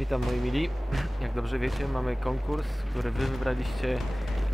Witam moi mili. Jak dobrze wiecie, mamy konkurs, który wy wybraliście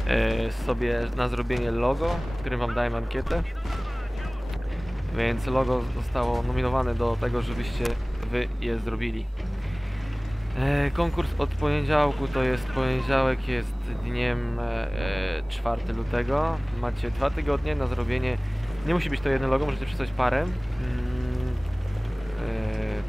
e, sobie na zrobienie logo, w którym wam dałem ankietę. Więc logo zostało nominowane do tego, żebyście wy je zrobili. E, konkurs od poniedziałku to jest poniedziałek, jest dniem e, e, 4 lutego. Macie dwa tygodnie na zrobienie. Nie musi być to jedno logo, możecie przysłać parę. Mm,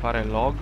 parę log.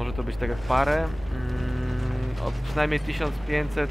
Może to być tak jak parę. Mm, od przynajmniej 1500.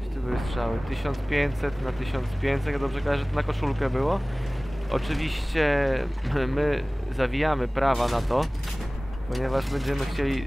Gdzie tu były strzały? 1500 na 1500, jak dobrze kojarzę, to na koszulkę było. Oczywiście my zawijamy prawa na to, ponieważ będziemy chcieli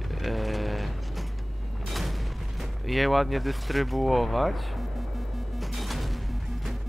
e, je ładnie dystrybuować.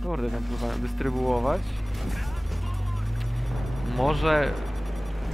Kurde, tam próbowałem dystrybuować. Może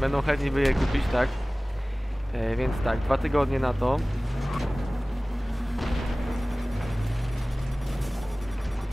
będą chętni by je kupić, tak? E, więc tak, dwa tygodnie na to.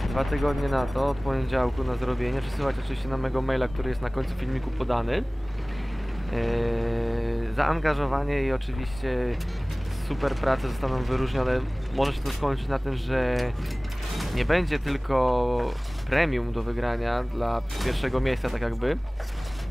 Dwa tygodnie na to, od poniedziałku na zrobienie. Przesyłać oczywiście na mego maila, który jest na końcu filmiku podany. Eee, zaangażowanie i oczywiście super prace zostaną wyróżnione. Może się to skończyć na tym, że nie będzie tylko premium do wygrania dla pierwszego miejsca, tak jakby,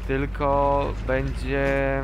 tylko będzie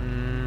mm,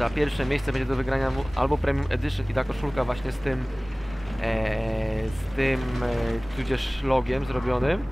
za pierwsze miejsce będzie do wygrania albo premium edition i ta koszulka właśnie z tym e, z tym e, tudzież logiem zrobionym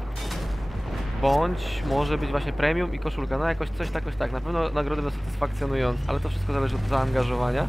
bądź może być właśnie premium i koszulka, no jakoś coś tak, jakoś tak, na pewno nagrody będą satysfakcjonujące, ale to wszystko zależy od zaangażowania.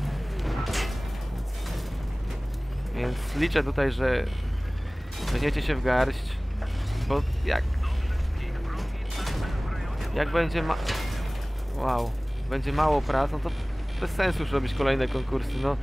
Więc liczę tutaj, że weźmiecie się w garść bo jak jak będzie ma... Wow, będzie mało prac, no to bez sensu już robić kolejne konkursy, no.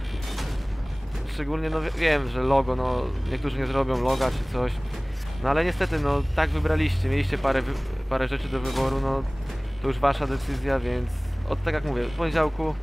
Szczególnie, no wie- wiem, że logo, no niektórzy nie zrobią loga czy coś, no ale niestety, no tak wybraliście, mieliście parę, parę rzeczy do wyboru, no to już wasza decyzja, więc od tak jak mówię, od poniedziałku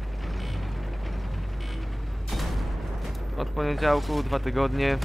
od poniedziałku dwa tygodnie.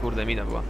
Kurde mina była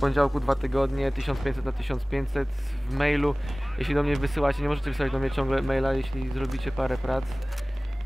poniedziałku dwa tygodnie 1500 na 1500 w mailu jeśli do mnie wysyłacie, nie możecie wysłać do mnie ciągle maila, jeśli zrobicie parę prac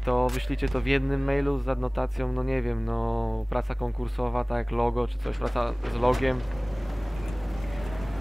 to wyślijcie to w jednym mailu z adnotacją, no nie wiem, no praca konkursowa, tak jak logo, czy coś, praca z logiem,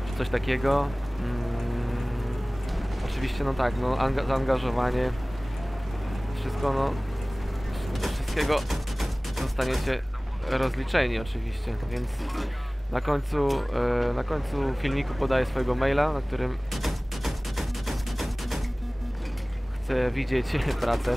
czy coś takiego. Mm, oczywiście, no tak, no anga- zaangażowanie, wszystko, no, wszystkiego zostaniecie rozliczeni oczywiście, więc na końcu, e, na końcu filmiku podaję swojego maila, na którym chcę widzieć pracę.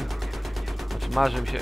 Znaczy marzy mi się.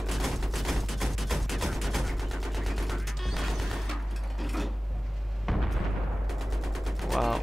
Wow.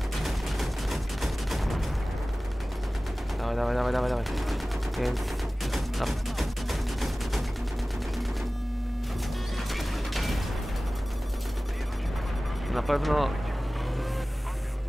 Dawaj, dawaj, dawaj, dawaj, dawaj. Więc... pewno...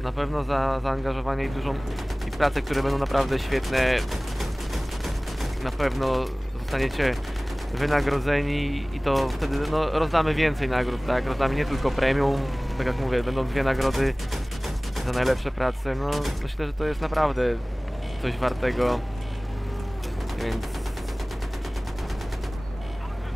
Na pewno za zaangażowanie i dużą... i pracę, które będą naprawdę świetne na pewno zostaniecie wynagrodzeni i to wtedy no, rozdamy więcej nagród, tak? Rozdamy nie tylko premium, tak jak mówię, będą dwie nagrody za najlepsze prace, no myślę, że to jest naprawdę coś wartego, więc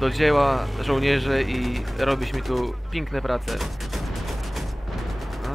do dzieła żołnierze i robisz mi tu piękne prace. No,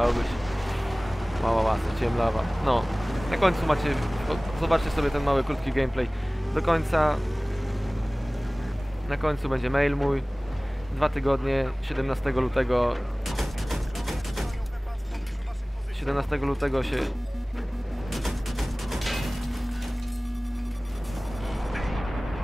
Chciałbyś. Mała łasa, ciemlawa. No, na końcu macie, zobaczcie sobie ten mały, krótki gameplay. Do końca, na końcu będzie mail mój. Dwa tygodnie, 17 lutego. 17 lutego się...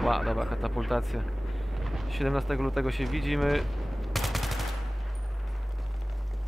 Ła, dobra, katapultacja. 17 lutego się widzimy.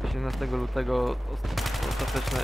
17 lutego os- ostateczne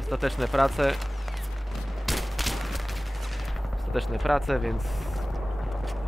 ostateczne prace ostateczne prace, więc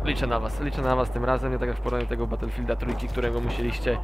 liczę na was, liczę na was tym razem, nie tak jak w porównaniu tego Battlefielda trójki, którego musieliście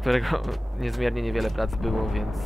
którego niezmiernie niewiele prac było, więc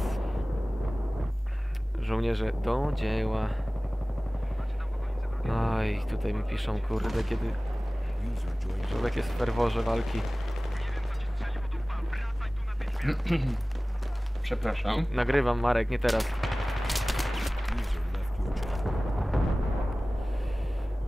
żołnierze do dzieła. No i tutaj mi piszą, kurde, kiedy człowiek jest w ferworze walki. Przepraszam. Nagrywam, Marek, nie teraz.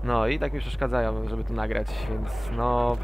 No i tak mi przeszkadzają, żeby tu nagrać, więc no...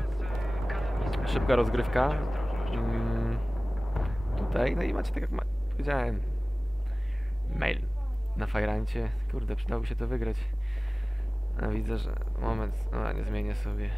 Szybka rozgrywka. Mm, tutaj, no i macie tak jak ma powiedziałem. Mail na fajrancie. Kurde, przydałoby się to wygrać. A widzę, że... Moment, no nie zmienię sobie.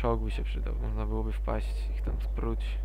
Czołg by się przydał, można byłoby wpaść, ich tam spróć.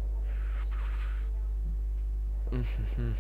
Mhm.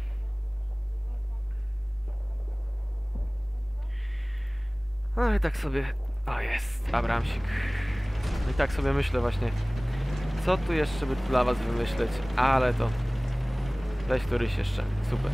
No i tak sobie... O jest, Abramsik. No i tak sobie myślę właśnie, co tu jeszcze by dla was wymyśleć, ale to... Weź któryś jeszcze, super.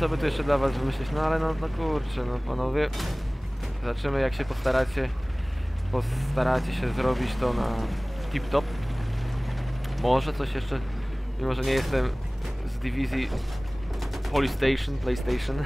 Co by tu jeszcze dla was wymyśleć? No ale no, no kurczę, no panowie. Zobaczymy jak się postaracie, postaracie się zrobić to na tip-top. Może coś jeszcze, mimo że nie jestem z dywizji Polystation, PlayStation.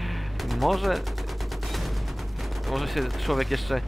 może może się człowiek jeszcze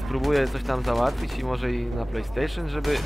spróbuje coś tam załatwić i może i na PlayStation, żeby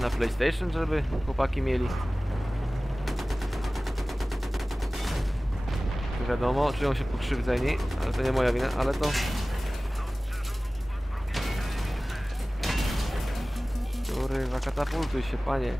na PlayStation, żeby chłopaki mieli. Wiadomo, czują się pokrzywdzeni, ale to nie moja wina, ale to katapultuj się, panie.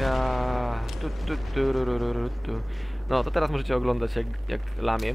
Ja. Tu, tu, tu, ru, ru, ru, tu. No, to teraz możecie oglądać jak, jak lamię.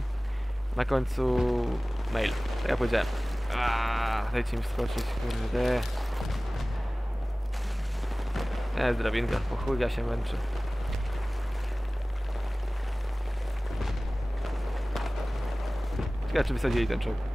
Na końcu mail. Tak jak powiedziałem. Aaaa, dajcie mi wskoczyć, kurde. Jest drabinka, po chuj ja się męczę. Ciekawe czy wysadzili ten czołg.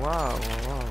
Wow, wow, wow.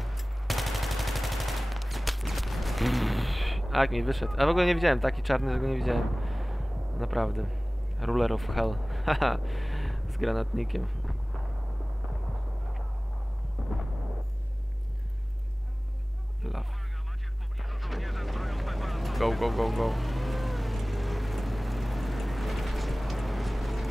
Tak mi wyszedł. A w ogóle nie widziałem, taki czarny, że go nie widziałem. Naprawdę. Ruler of Hell. Haha. Z granatnikiem. Love. Go, go, go, go.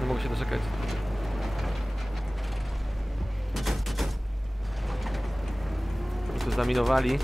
Nie mogę się doczekać. Po prostu zaminowali.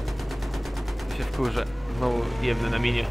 To się wkurzę. Znowu jebnę na minie.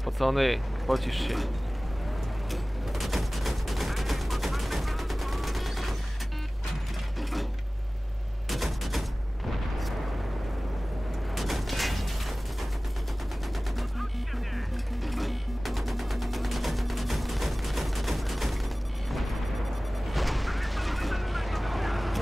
Spocony, pocisz się.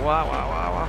Ła, ła, ła, ła.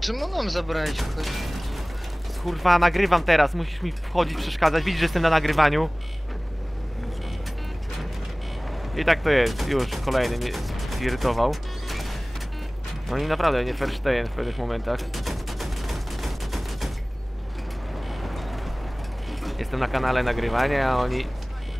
Czemu nam zabrałeś wchodzić? Kurwa, nagrywam teraz, musisz mi wchodzić, przeszkadzać. Widzisz, że jestem na nagrywaniu. I tak to jest, już kolejny mnie zirytował. No i naprawdę nie Verstejen w pewnych momentach. Jestem na kanale nagrywania, a oni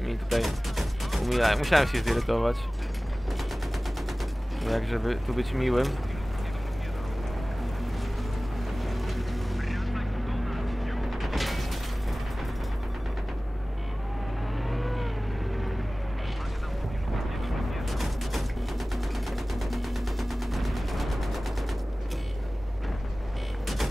mi tutaj umijają. Musiałem się zirytować. Jak żeby tu być miłym.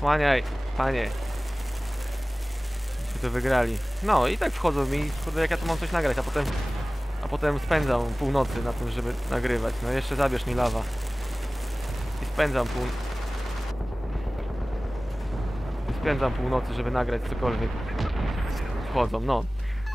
Słaniaj, panie. Myśmy to wygrali. No i tak wchodzą mi, kurde jak ja tu mam coś nagrać, a potem... A potem spędzam północy na tym, żeby nagrywać. No jeszcze zabierz mi lawa. I spędzam pół... I spędzam północy, żeby nagrać cokolwiek. wchodzą, no.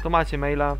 To macie maila,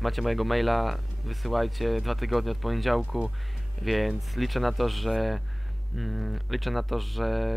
macie mojego maila, wysyłajcie dwa tygodnie od poniedziałku, więc liczę na to, że mm, liczę na to, że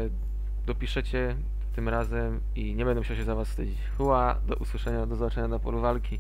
dopiszecie tym razem i nie będę musiał się za was wstydzić. Hua, do usłyszenia, do zobaczenia na polu walki.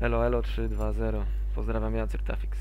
Elo, elo 320. Pozdrawiam, ja Cyrtafix.